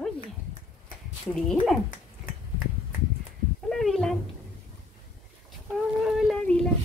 Oye, Dylan. Hola, Dylan. Hola, Dylan.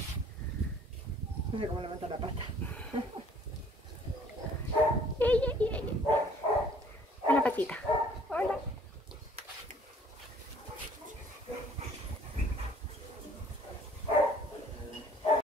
No sé cómo levantar la pata. Hola, patita. Hola.